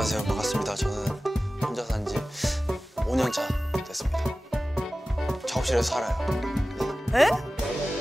안녕하세요. 반갑습니다. 저는 혼자 산 지 5년 차 됐습니다. 작업실에서 살아요. 에?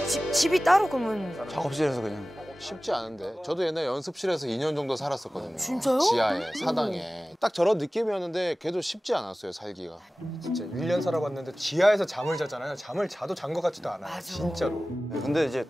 집, 집이 따로 그러면 작업실에서 그냥 쉽지 않은데 저도 옛날 연습실에서 2년 정도 살았었거든요. 진짜요? 지하에 사당에 딱 저런 느낌이었는데 걔도 쉽지 않았어요 살기가. 진짜 1년 살아봤는데 지하에서 잠을 자잖아요. 잠을 자도 잔 것 같지도 않아요. 맞아. 진짜로. 네, 근데 이제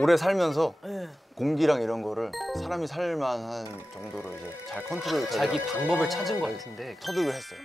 오래 살면서 예. 공기랑 이런 거를 사람이 살만한 정도로 이제 잘 컨트롤 자기 방법을 찾은 것 같은데 터득을 했어요.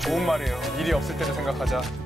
좋은 말이에요. 일이 없을 때를 생각하자.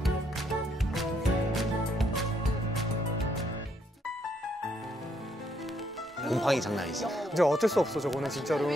곰팡이 장난 아니지. 이제 어쩔 수 없어 저거는 진짜로.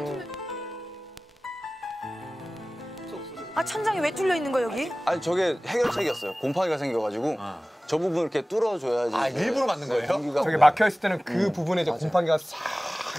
아 천장이 왜 뚫려 있는 거야 여기? 아니 저게 해결책이었어요. 곰팡이가 생겨가지고 저 부분을 이렇게 뚫어줘야지. 아, 일부러 만든 네, 거예요? 공기가 저게 뭐- 막혀 있을 때는 그 부분에 이제 곰팡이가 싹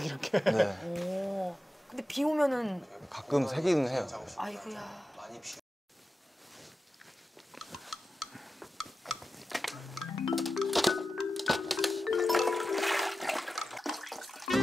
이렇게. 네. 오. 근데 비 오면은 가끔 새기는 해요. 아이고야.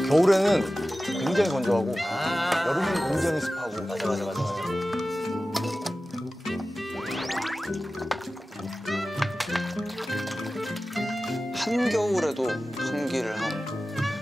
겨울에는 굉장히 건조하고 여름에는 굉장히 습하고. 맞아 맞아 맞아. 한겨울에도 환기를 한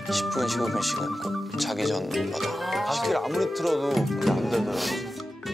10분, 15분씩은 꼭 자기 전마다 환기를 아무리 틀어도 그게 안 되더라고요.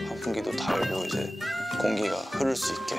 환풍기도 달고 이제 공기가 흐를 수 있게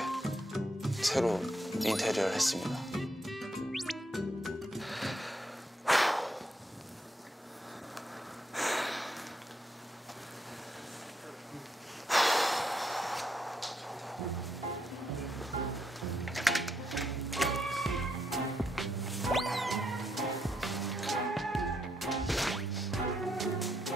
새로 인테리어를 했습니다.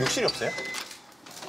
욕실이 없어요?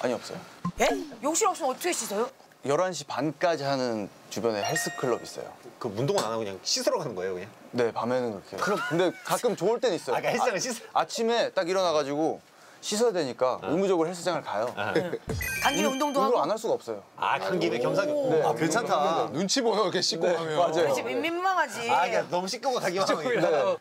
아니 없어요. 예? 욕실 없으면 어떻게 씻어요? 11시 반까지 하는 주변에 헬스클럽 있어요. 그 운동은 안 하고 그냥 씻으러 가는 거예요, 그냥? 네, 밤에는 그렇게. 그럼 근데 가끔 좋을 땐 있어요. 아, 그러니까 헬스장을 씻- 아침에 딱 일어나 가지고 씻어야 되니까 의무적으로 헬스장을 가요. 간 김에 운동도 하고. 운동을 안할 수가 없어요. 아, 간 김에 겸사겸. 네. 아, 괜찮다. 눈치 보여 이렇게 씻고 네, 가면. 맞아요. 그렇지 민- 민망하지. 아, 그러니까 너무 씻고 가기만 하면 네.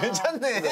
괜찮네.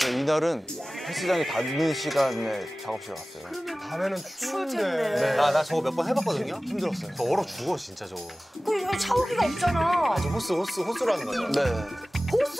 네, 이날은 헬스장이 닫는 시간에 작업실 왔어요. 밤에는 추울 텐데. 나, 나 저거 몇 번 해봤거든요? 힘들었어요. 저 얼어 죽어, 진짜 저거. 그 여기 샤워기가 없잖아. 저 호스, 호스, 호스로 하는 거죠? 네.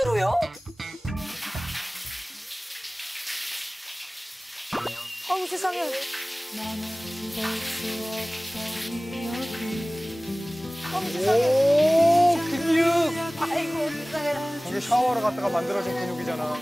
호스로요? 아우 세상에. 아우 세상에. 오 근육. 아이고 세상에. 저게 샤워하러 갔다가 만들어진 근육이잖아.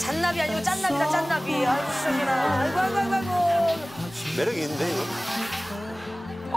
잔나비 아니고 짠나비다 짠나비. 아이고 세상에나. 아이고 아이고 아이고. 매력이 있는데, 이거?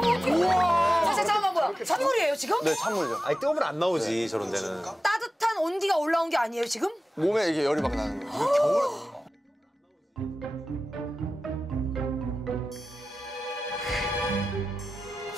자, 자, 잠깐만 뭐야? 선물이에요 지금? 네, 찬물죠. 아니, 뜨거우면 안 나오지, 저런 데는. 따뜻한 온기가 올라온 게 아니에요 지금? 몸에 이게 열이 막 나는 거예요.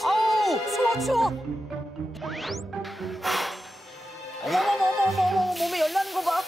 아우 추워 추워. 어머 어머 어머 어머 어머 몸에 열 나는 거 봐.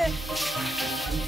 골팅한데.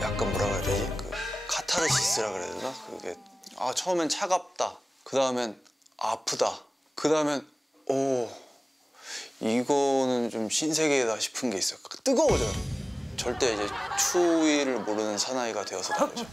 약간 뭐라 그래야 되지? 그 카타르시스라 그래야 되나? 그게 아 처음엔 차갑다. 그 다음엔 아프다. 그 다음엔 오 이거는 좀 신세계다 싶은 게 있어요. 뜨거워져요. 절대 이제 추위를 모르는 사나이가 되어서 다르죠.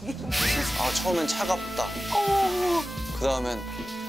아 처음엔 차갑다. 그 다음엔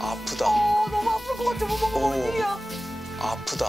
아프다. 어, 너무 아플 것 같아. 뭐가 오. 뭔 일이야? 아프다.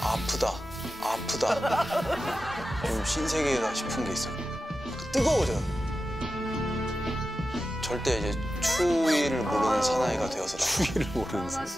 아프다. 아프다. 좀 신세계다 싶은 게 있어요. 뜨거워져요. 절대 이제 추위를 모르는 사나이가 되어서 추위를 모르는 사나이.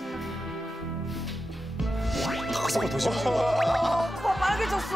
코가 빨개졌어.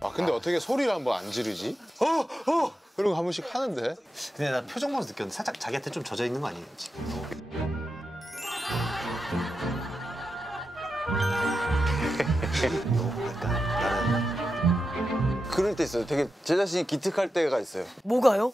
아 근데 어떻게 소리를 한번 안 지르지? 어 어. 그런 거 한 번씩 하는데. 근데 나 표정 보면서 느꼈는데 살짝 자기한테 좀 젖어 있는 거 아니에요, 지금? 그럴 때 있어요. 되게 제 자신이 기특할 때가 있어요. 뭐가요?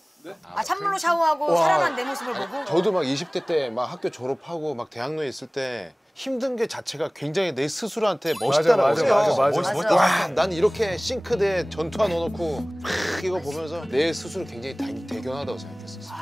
아 찬물로 샤워하고 살아난 내 모습을 보고 저도 막 20대 때 막 학교 졸업하고 막 대학로에 있을 때 힘든 게 자체가 굉장히 내 스스로한테 멋있다라고 맞아, 맞아, 생각해요. 맞아. 맞아. 와, 난 이렇게 싱크대에 전투화 넣어놓고 막 이거 보면서 내 스스로 굉장히 대, 대견하다고 생각했었어.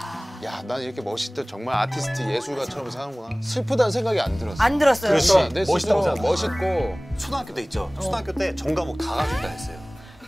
야, 난 이렇게 멋있다. 정말 아티스트 예술가처럼 사는구나. 슬프다는 생각이 안 들었어. 안 들었어요. 그렇지. 그러니까 내 멋있다고 생각해. 멋있고 초등학교 때 있죠 초등학교 때 전 과목 다 가졌다 했어요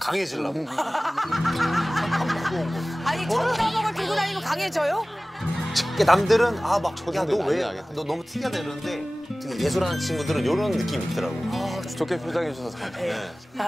강해지려고 아니 전 과목을 들고 다니면 강해져요? 그러니까 남들은 아막 야 초딩들 너왜 난리 나겠다. 너 너무 특이하다 이러는데 되게 예술하는 친구들은 이런 느낌이 있더라고 좋게 표장해 주셔서 감사해요. 네.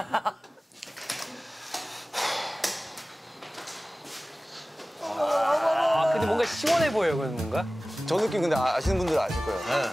근데 뭔가 시원해 보여요, 그건 뭔가? 저 느낌 근데 아- 아시는 분들은 아실 거예요. 네.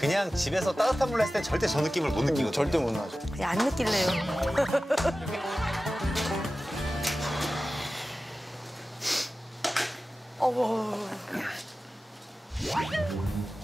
그냥 집에서 따뜻한 물 했을 땐 절대 저 느낌을 못 느끼거든 절대 못 나죠. 그냥 안 느낄래요. 어머.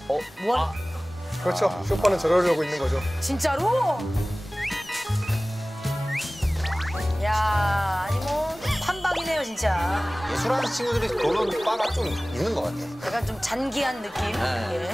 어, 뭐? 그렇죠. 쇼파는 저러려고 있는 거죠. 진짜로? 야, 아니 뭐 진짜. 예술하는 친구들이 그런 바가 좀 있는 것 같아 약간 좀 잔기한 느낌. 예.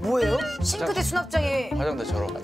뭐예요? 싱크대 수납장에 화장대처럼.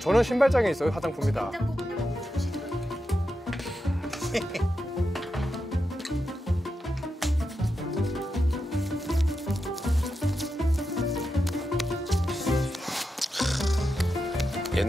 저는 신발장에 있어요, 화장품이다.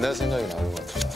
옛날 생각이 나는 것 같아요.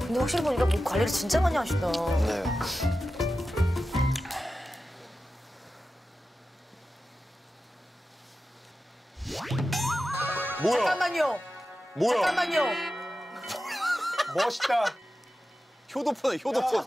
근데 확실히 보니까 목 관리를 진짜 많이 하신다. 네. 잠깐만요. 뭐야 잠깐만요. 멋있다. 효도폰에 효도폰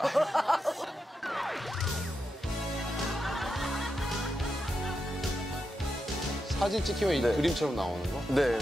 사진 찍히면 이 네. 그림처럼 나오는 거? 네.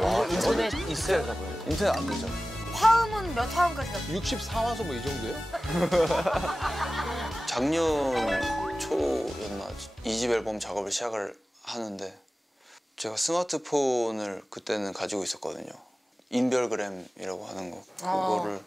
와, 인터넷 있어야 인터넷 안 되죠. 화음은 몇 화음까지 나? 64화소 뭐 이 정도예요? 작년 초였나 이집 앨범 작업을 시작을 하는데 제가 스마트폰을 그때는 가지고 있었거든요. 인별그램이라고 하는 거 그거를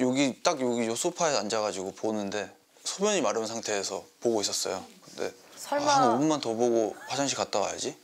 여기 딱 여기 요 소파에 앉아가지고 보는데 소변이 마른 상태에서 보고 있었어요. 근데 설마. 아, 한 5분만 더 보고 화장실 갔다 와야지.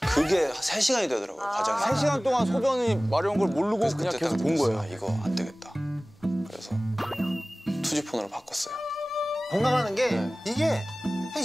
그게 3시간이 되더라고요, 과정이. 3시간 동안 소변이 마려운 걸 모르고 그냥 계속 본 거예요. 아, 이거 안 되겠다. 그래서 투지폰으로 바꿨어요. 건강하는 게 네. 이게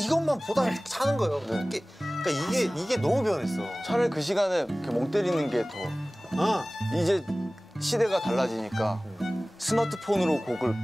이것만 보다 사는 거예요 이게, 그러니까 이게 이게 너무 변했어 차라리 그 시간에 이렇게 멍 때리는 게 더 어. 이제 시대가 달라지니까 스마트폰으로 곡을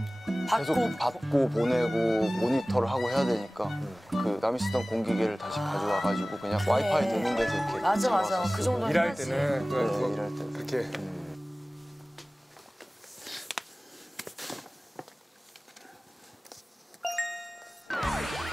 계속 받고. 받고 보내고 모니터를 하고 해야 되니까 그 남이 쓰던 공기계를 다시 가져와가지고 그냥 와이파이 되는 데서 이렇게 맞아 맞아. 그. 정도는 일할 해야지. 때는 그- 네, 그거 일할 때. 그렇게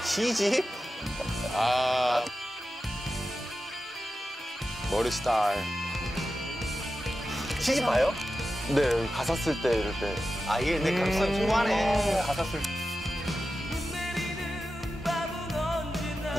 시집? 아 머리 스타일. 시집 봐요? 네 가사 쓸 때 이럴 때 아 이게 내 감성 풍부하네 가사 쓸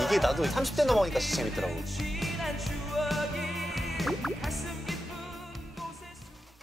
이게 나도 30대 넘어가니까 진짜 재밌더라고.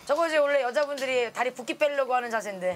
저거 이제 원래 여자분들이 다리 붓기 빼려고 하는 자세인데.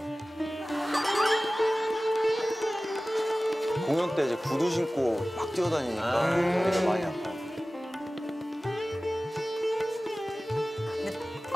공연 때 이제 구두 신고 막 뛰어다니니까 다리가 많이 아파요.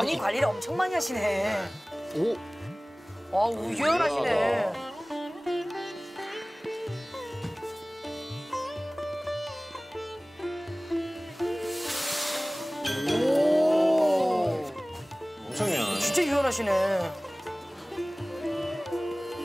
본인 관리를 엄청 많이 하시네. 오와 우유연하시네. 엄청 유연하네 진짜 유연하시네.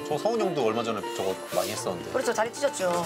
저 성훈 형도 얼마 전에 저거 많이 했었는데 그렇죠 다리 찢었죠.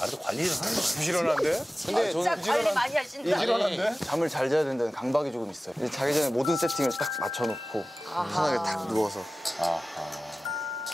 아래도 관리를 부지런한데? 근데 아, 진짜 관리 많이 하신다. 부지런한데? 네. 잠을 잘 자야 된다는 강박이 조금 있어요. 자기 전에 모든 세팅을 딱 맞춰놓고 편하게 딱 누워서. 아하.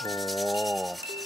오.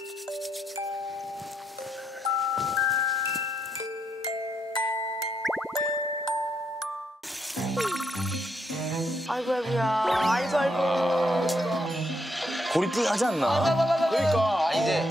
아이고 아이고야. 아이고 아이고. 고리띠 하지 않나? 그러니까 이제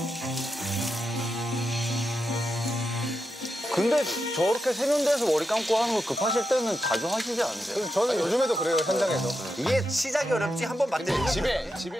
근데 저렇게 세면대에서 머리 감고 하는 거 급하실 때는 자주 하시지 않으세요? 저는 요즘에도 그래요 현장에서. 이게 시작이 어렵지 한번 만들면 집에 집에